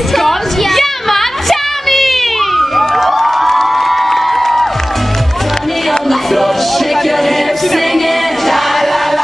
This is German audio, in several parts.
Jetzt kommt ja, Mann, Tommy! On the floor, shake your hips, sing it, la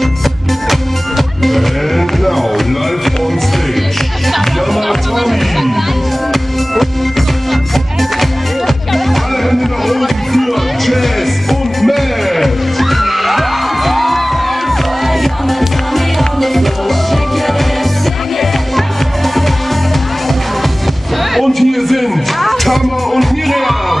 sind Tama und Miriam.